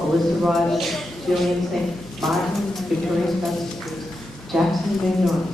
Alyssa Rod, Jillian St. Martin, Victoria Spencer, Jackson Van Dorn.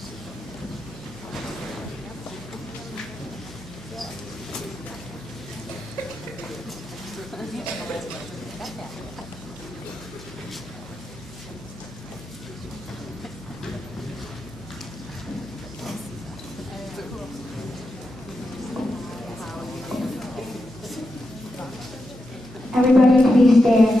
Everybody please stand.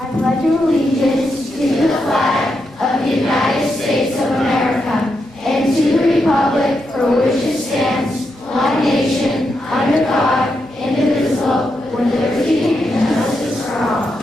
I pledge allegiance to the flag of the United States of America and to the republic for which it stands, one nation, under God, indivisible, with liberty and justice for all.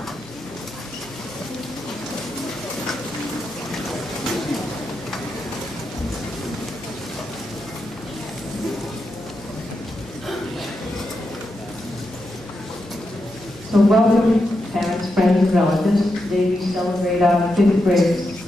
So welcome, parents, friends, and relatives. Today we celebrate our fifth graders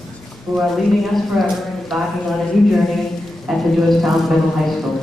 who are leaving us forever and embarking on a new journey at the Georgetown Middle High School.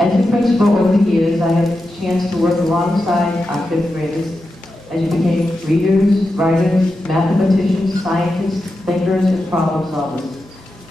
As a principal over the years, I had a chance to work alongside our fifth graders as you became readers, writers, mathematicians, scientists, thinkers, and problem solvers.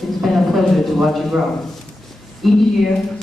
It's been a pleasure to watch you grow. Each year,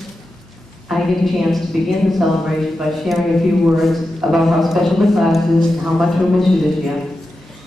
I get a chance to begin the by sharing a few words about how special the class is and how much we'll miss you this year.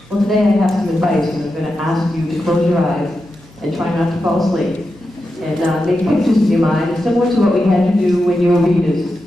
Well, today I have some advice, and I'm going to ask you to close your eyes and try not to fall asleep. And uh, make pictures in your mind, similar to what we had to do when you were readers.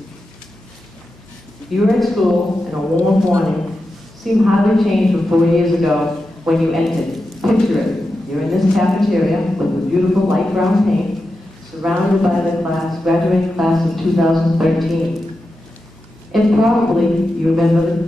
You were at school, and a warm morning seemed hardly changed from four years ago when you entered. Picture it. You're in this cafeteria with a beautiful light brown paint, surrounded by the class, graduating class of 2013. And probably, you remember,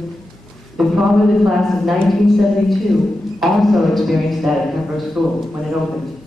the, probably the class of 1972 also experienced that at Penn Brook School when it opened.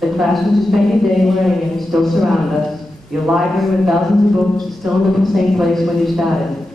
The classrooms you spent your day learning in still surround us. Your library with thousands of books is still in the same place when you started.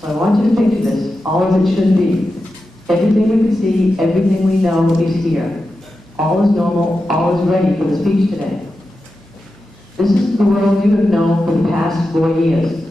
So I want you to picture this, all as it should be. Everything we can see, everything we know is here. All is normal, all is ready for the speech today. This is the world you have known for the past four years.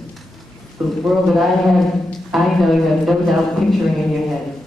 The world that I have, I know you have no doubt picturing in your head.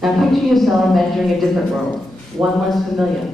Now picture yourself entering a different world, one less familiar.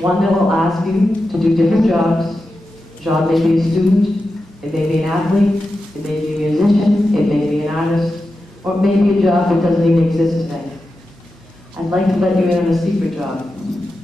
One that will ask you to do different jobs. Job may be a student, it may be an athlete, it may be a musician, it may be an artist, or it may be a job that doesn't even exist today. I'd like to let you in on a secret job,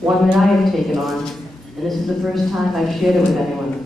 one that I have taken on, and this is the first time I've shared it with anyone.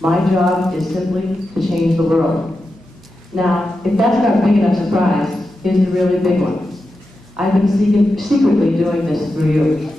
My job is simply to change the world. Now, if that's not a big enough surprise, here's the really big one. I've been secretly doing this through you.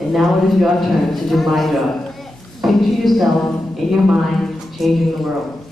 And now it is your turn to do my job. Picture yourself in your mind changing the world.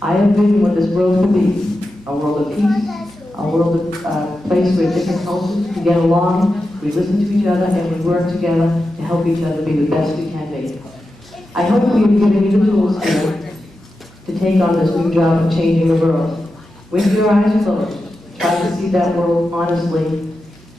I envision what this world could be. A world of peace, a world of uh, place where different cultures can get along, we listen to each other, and we work together to help each other be the best we can be. I hope we have given you the tools here to take on this new job of changing the world. With your eyes closed, try to see that world honestly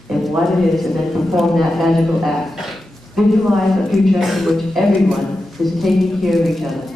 and what it is, and then perform that magical act. Visualize a future in which everyone is taking care of each other.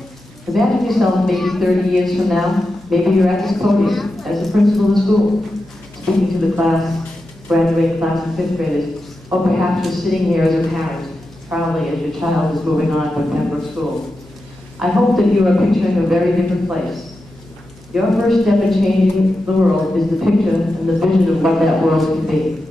Imagine yourself maybe 30 years from now, maybe you're at this podium as the principal of the school, speaking to the class, graduating class of fifth graders, or perhaps you're sitting here as a parent, proudly as your child is moving on from Penn Brook School. I hope that you are picturing a very different place. Your first step in changing the world is the picture and the vision of what that world can be.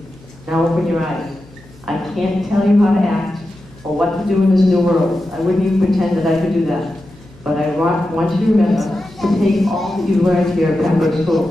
Now open your eyes. I can't tell you how to act or what to do in this new world. I wouldn't even pretend that I could do that. But I want, want you to remember to take all that you've learned here at Penn Brook School.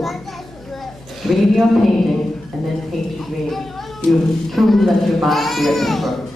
Dream your painting and then paint your dream. You have truly left your mark here at Penn Brook.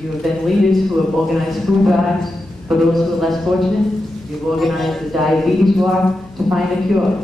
You have been leaders who have organized food drives for those who are less fortunate. You've organized the diabetes walk to find a cure.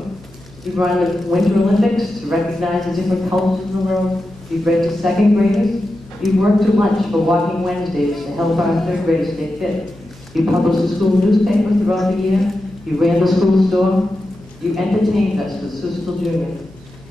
You've run the Winter Olympics to recognize the different cultures in the world. You've read to second graders. You've worked through lunch for Walking Wednesdays to help our third graders stay fit. You published the school newspaper throughout the year. You ran the school store. You entertained us with Seussical Junior.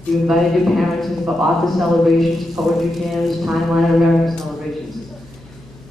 You invited your parents in for author celebrations, poetry jams, Timeline America celebrations.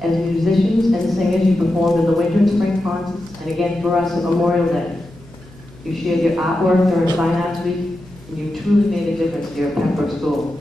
As musicians and singers, you performed in the winter and spring concerts, and again for us at Memorial Day. You shared your artwork during Fine Arts Week, and you truly made a difference here at Penn Brook School.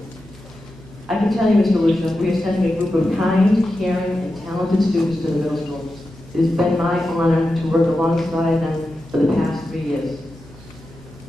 I can tell you, Mr. Lucia, we are sending a group of kind, caring, and talented students to the middle school. It has been my honor to work alongside them for the past three years.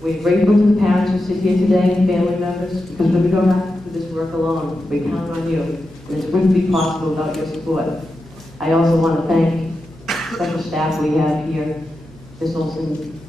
We're grateful to the parents who sit here today and family members, because we don't have do this work alone. We count on you, and this wouldn't be possible without your support. I also want to thank the special staff we have here, Ms. Olson,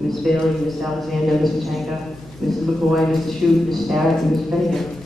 Ms. Bailey, Ms. Alexander, Ms. Chanka, Mrs. McCoy, Mr. Shute, Ms. Starrett, and Ms. Finnegan.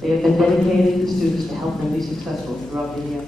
They have been dedicated to students to help them be successful throughout the year.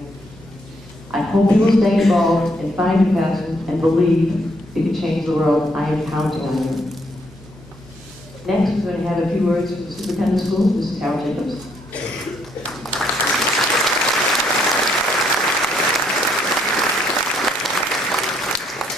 I hope you will stay involved and find your passion and believe you can change the world. I am counting on you. Next, we're going to have a few words from the superintendent of schools, Mrs. Carol Jacobs.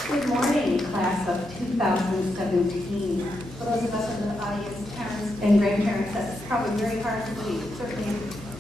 Good morning, class of 2017. For those of us in the audience, parents and grandparents, that's probably very hard to believe. Certainly,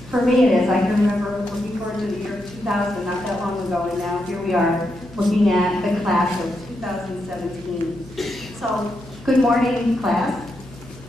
for me it is. I can remember looking forward to the year 2000, not that long ago, and now here we are, looking at the class of 2017. So, good morning, class.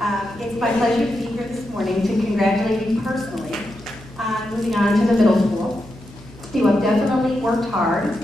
Uh, It's my pleasure to be here this morning to congratulate you personally on moving on to the middle school. You have definitely worked hard,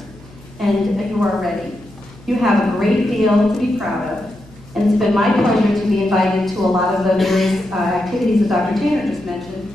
and you are ready. You have a great deal to be proud of, and it's been my pleasure to be invited to a lot of the various uh, activities that Dr. Tanner just mentioned.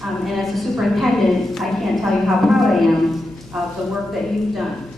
Um, And as a superintendent, I can't tell you how proud I am of the work that you've done.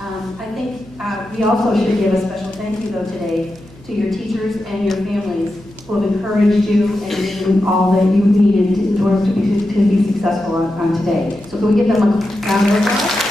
Um, I think uh, we also should give a special thank you, though, today to your teachers and your families who have encouraged you and given all that you needed in order to be, to be successful on, on today. So can we give them a round of applause?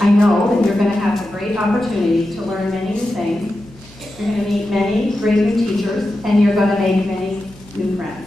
I know that you're going to have a great opportunity to learn many new things. You're going to meet many great new teachers, and you're going to make many new friends.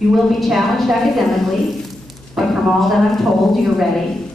You will be challenged academically, but from all that I'm told, you're ready.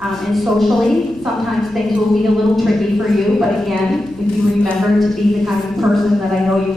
Um, and socially, sometimes things will be a little tricky for you, but again, if you remember to be the kind of person that I know you,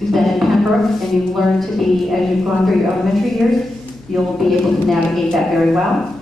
you've been in Penn Brook and you've learned to be as you've gone through your elementary years, you'll be able to navigate that very well.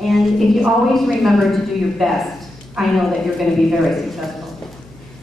And if you always remember to do your best, I know that you're going to be very successful.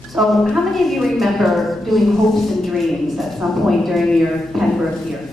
So how many of you remember doing hopes and dreams at some point during your Penn Brook year?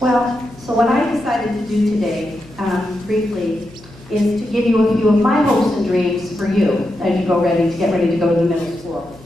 Well, so what I decided to do today, um, briefly, is to give you a few of my hopes and dreams for you as you go ready to get ready to go to the middle school.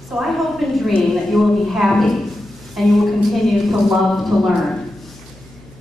So I hope and dream that you will be happy and you will continue to love to learn.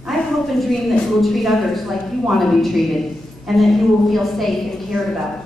I hope and dream that you will treat others like you want to be treated and that you will feel safe and cared about.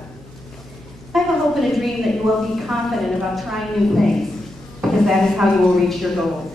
I have a hope and a dream that you will be confident about trying new things because that is how you will reach your goals.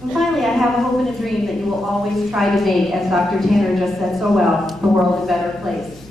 And finally, I have a hope and a dream that you will always try to make, as Dr. Tanner just said so well, the world a better place.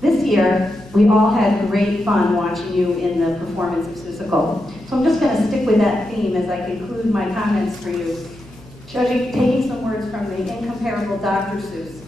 This year, we all had great fun watching you in the performance of Seussical. So I'm just going to stick with that theme as I conclude my comments for you, judging, taking some words from the incomparable Dr. Seuss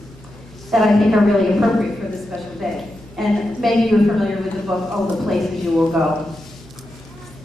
that I think are really appropriate for this special day. And maybe you're familiar with the book, Oh, the Places You Will Go.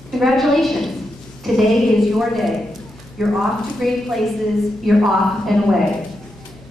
Congratulations. Today is your day. You're off to great places. You're off and away.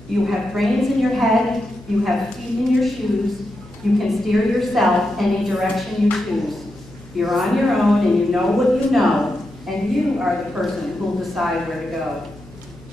You have brains in your head. You have feet in your shoes. You can steer yourself any direction you choose. You're on your own and you know what you know, and you are the person who will decide where to go.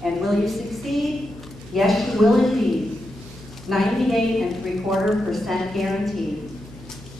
And will you succeed? Yes, you will indeed. 98 and three quarter percent guaranteed.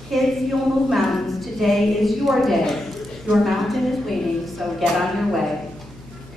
Kids, you'll move mountains. Today is your day. Your mountain is waiting, so get on your way.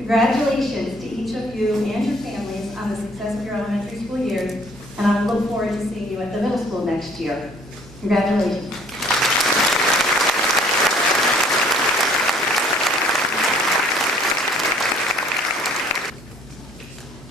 Congratulations to each of you and your families on the success of your elementary school year, and I look forward to seeing you at the middle school next year. Congratulations.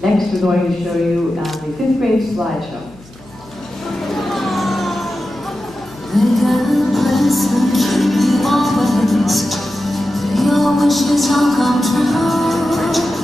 Next, we're going to show you uh, the fifth grade slideshow. You. Wishes all come true.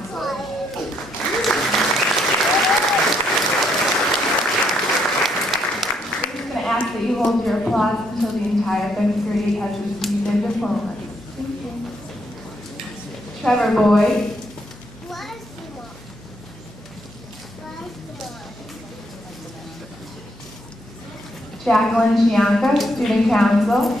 Student Council.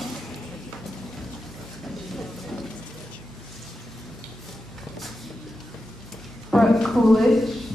Brooke Coolidge.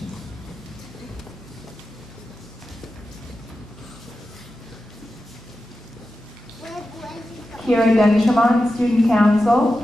Kira Gunshamon, Student Council.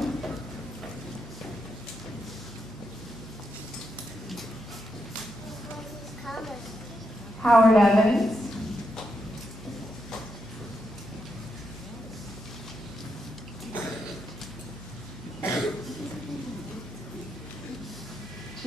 Howard Evans.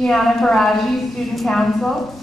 Deanna Faraji, Student Council.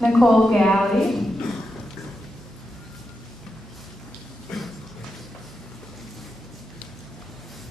Nicole Galley.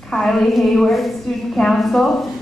Kylie Hayward, Student Council.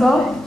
council.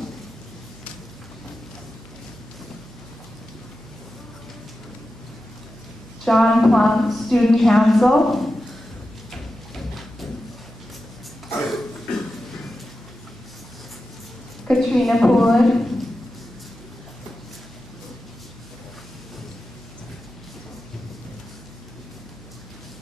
John Plum, student council. Katrina Poolin.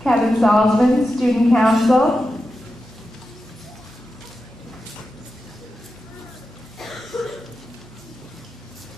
Kevin Salzman, student council.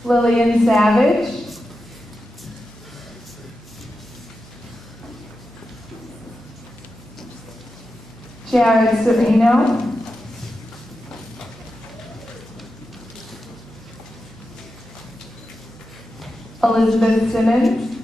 Lillian Savage. Jared Savino. Elizabeth Simmons.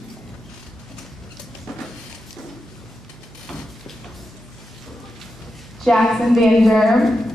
Jackson Van Derm.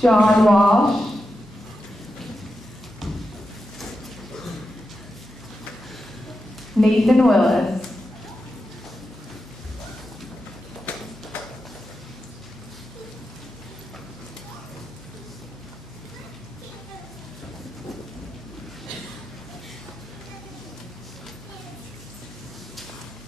John Walsh. Nathan Willis.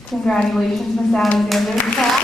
Congratulations, Ms. Alexander.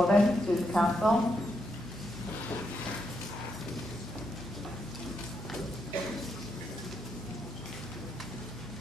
Stephanie Hogan, student council.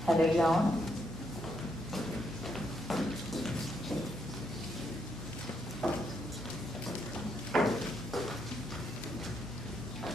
Heather Jones.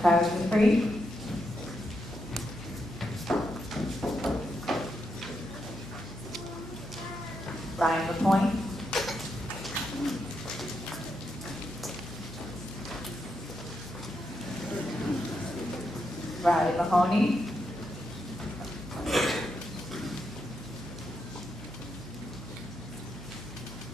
Travis McCree.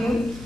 John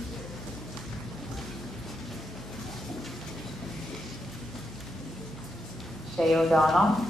Shay O'Donnell.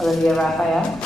Olivia Raphael.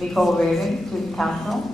Nicole Raven, student council.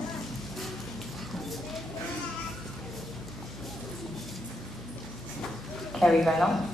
Carrie Reynolds.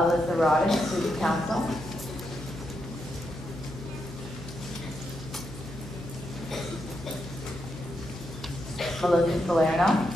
Alyssa Rodden, student council. Melissa Salerno.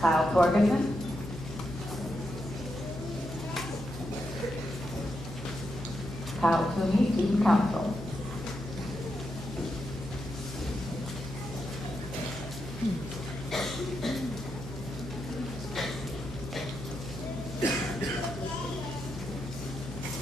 Kyle Torgerson. Kyle Toomey, student council.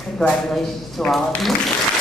Congratulations to all of you.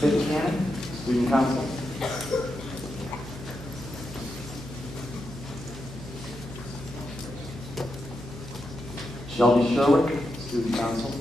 Vicky Cannon, student council. Shelby Sherwick, student council.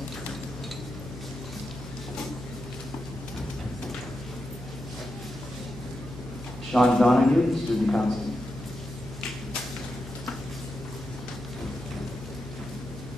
Sean Donahue, student council.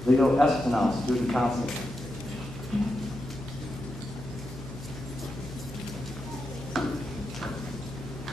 Leo Espinal, student council.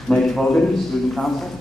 Meg Fogarty, student council.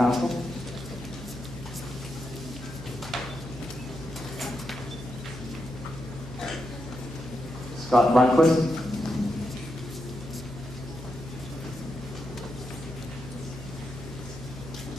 Council. Scott Lundquist.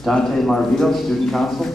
Dante Maravito, student council.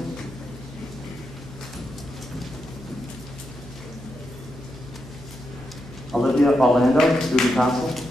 Olivia Orlando, student council.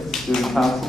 Sixth, student council.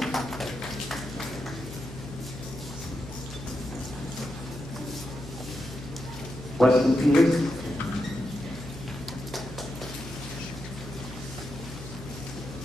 Weston Peters.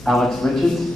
Alex Richards.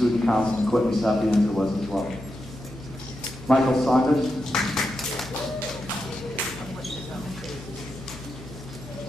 Student council, and Courtney Sapienza was as well. Michael Saunders.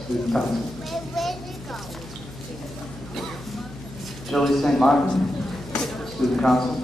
Student council. Julie St. Martin, student council.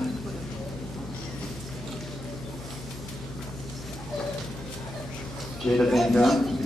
Jada Van.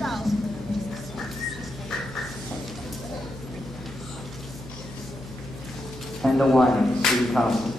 Kenda Wyman, student council.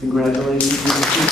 Congratulations. to the team.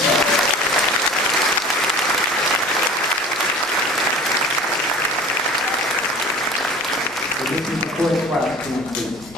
So this is the first class, stand please.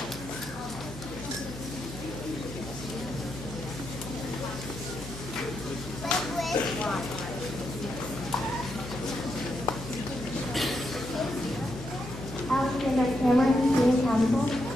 Alexander Cameron, Student Council.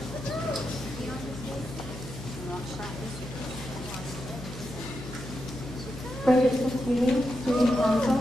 Student Council.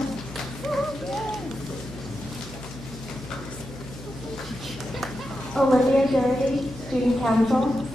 Olivia Doherty, Student Council.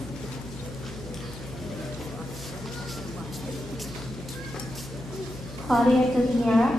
Claudia Cisniera.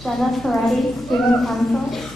Jenna Ferretti, Student Council.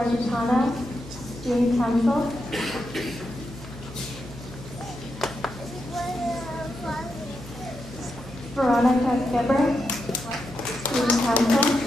Fortitano, Student Council. Veronica Gibber, Student Council.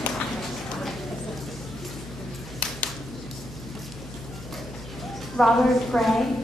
Robert Gray.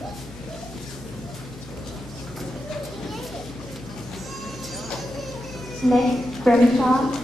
Nick Grimshaw.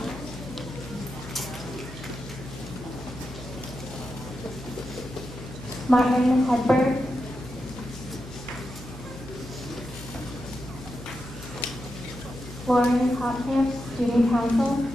Martin Hedberg. Lauren Hopkamp, Student Council.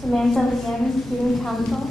Samantha Leanne, Student Council.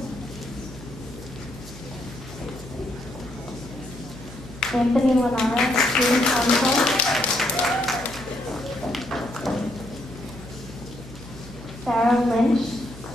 Anthony Lenara, Student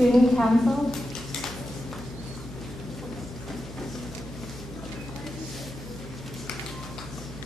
Student Council.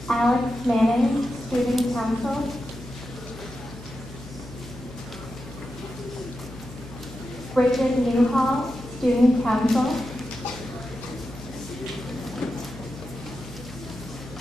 Alex Manning, Student Council. Richard Newhall, Student Council.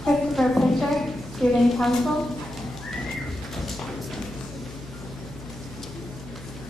Christopher Pitcher, Student Council.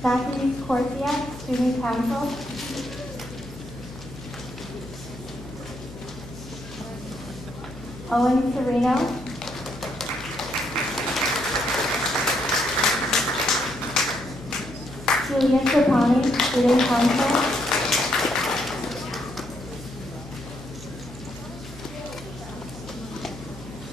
Matthew Corsia, Student Council. Owen Sereno. Julia Trapani, Student Council.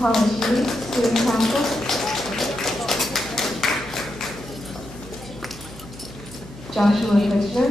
Paula Shealy, Student Council. Joshua Fisher.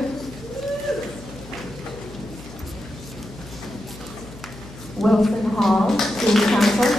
Wilson Hall, Student Council.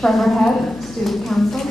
Trevor Head, Student Council.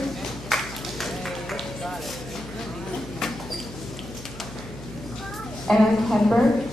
Emma Hedberg,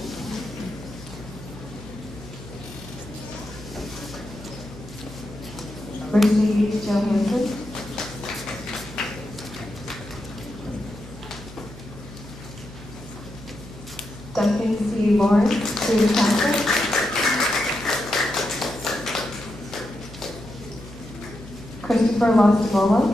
Иван Соколова.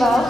vote.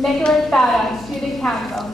Nicholas Bada, Student Council.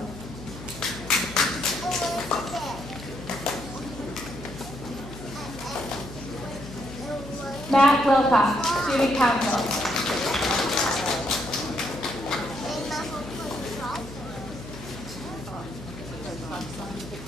Matt Wilcox, Student Council.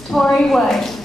Tori Wood.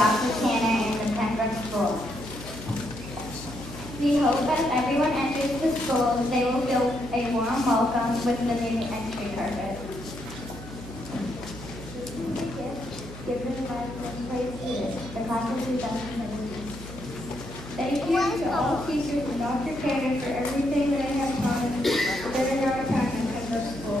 all teachers and Dr. Cannon for everything that they have taught us during our time and Penn Brook School.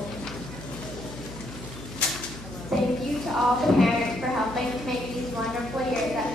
Thank you to all the parents for helping to make these wonderful years at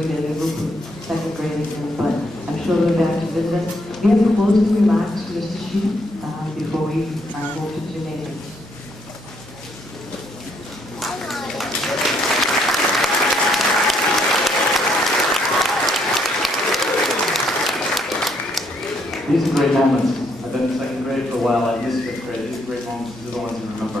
These are great moments. I've been in second grade for a while, I missed fifth grade, these are great moments, these are the ones you remember.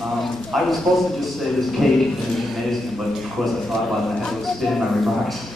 Um, I was supposed to just say this cake the gymnasium, but of course I thought about it, I had to expand my remarks.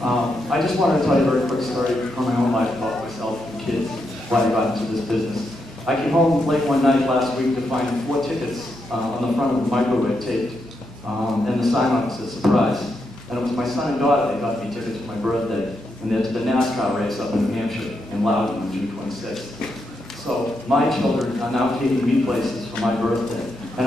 Um, I just wanted to tell you a very quick story from my own life about myself and kids, why I got into this business. I came home late one night last week to find four tickets uh, on the front of the microwave taped, um, and the sign on it said surprise. And it was my son and daughter, they got me tickets for my birthday, and they're to the NASCAR race up in New Hampshire, in Loudon on June 26th. So my children are now taking me places for my birthday, and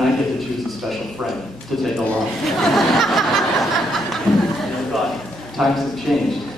I get to choose a special friend to take along. And I thought, times have changed.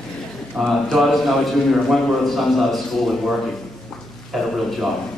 Uh, daughter's now a junior at Wentworth, son's out of school and working at a real job,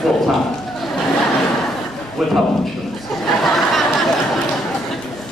full time, with health insurance.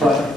But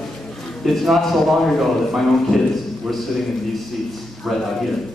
it's not so long ago that my own kids were sitting in these seats right out here.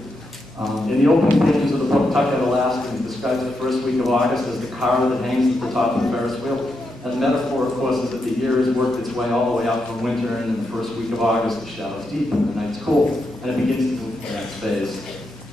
Um, in the opening pages of the book, Tuck Everlasting, it describes the first week of August as the car that hangs at the top of the Ferris wheel. And the metaphor, of course, is that the year has worked its way all the way out from winter, and in the first week of August, the shadows deepen, the night's cool, and it begins to move to the next phase.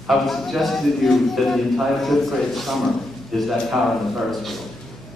I would suggest to you that the entire fifth grade summer is that car in the Ferris wheel.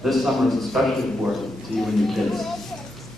This summer is especially important to you and your kids.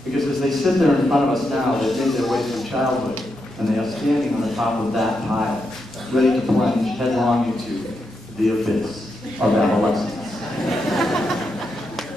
Because as they sit there in front of us now, they've made their way through childhood, and they are standing on the top of that pile, ready to plunge headlong into the abyss of adolescence.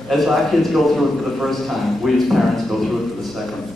As our kids go through it for the first time, we as parents go through it for the second.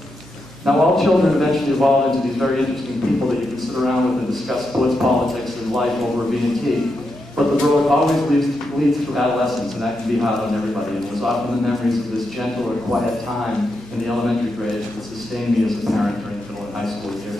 Now, all children eventually evolve into these very interesting people that you can sit around with and discuss sports, politics, and life over a B&T. But the road always leads, leads to adolescence, and that can be hard on everybody. And it was often the memories of this gentle or quiet time in the elementary grades that sustained me as a parent during the middle and high school years.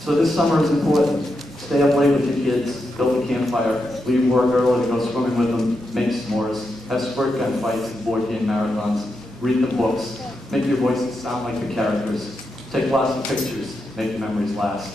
So this summer is important. Stay up late with your kids, build a campfire, leave work early to go swimming with them, make s'mores, have squirt gun fights and board game marathons, read the books, make your voices sound like the characters, take lots of pictures, make memories last.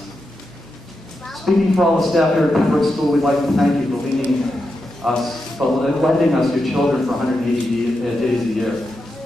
Speaking for all the staff here at Penn Brook School, we'd like to thank you for leading us, for lending us your children for 180 uh, days a year.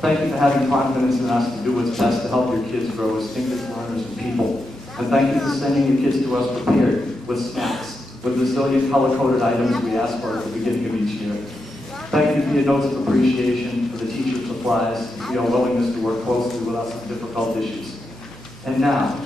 Thank you for having confidence in us to do what's best to help your kids grow as thinkers, learners, and people. And thank you for sending your kids to us prepared with snacks, with resilient color-coded items we ask for at the beginning of each year. Thank you for your notes of appreciation, for the teacher supplies, for your willingness to work closely with us on difficult issues. And now,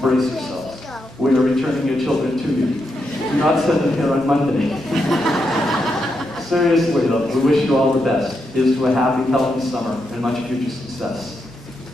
brace yourselves. We are returning your children to you. Do not send them here on Monday. Seriously though, we wish you all the best. Here's to a happy, healthy summer and much future success.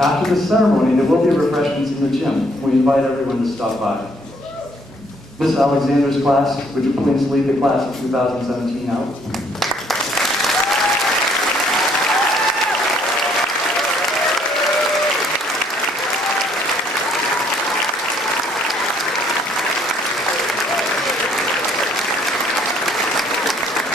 After the ceremony, there will be refreshments in the gym. We invite everyone to stop by. Miss Alexander's class, would you please lead the class of 2017 out?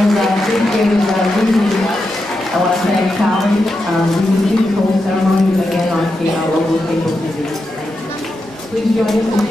And uh, this is uh, leaving, I want to thank Callie. Um, we will keep the whole ceremony again on the uh, local cable TV. Thank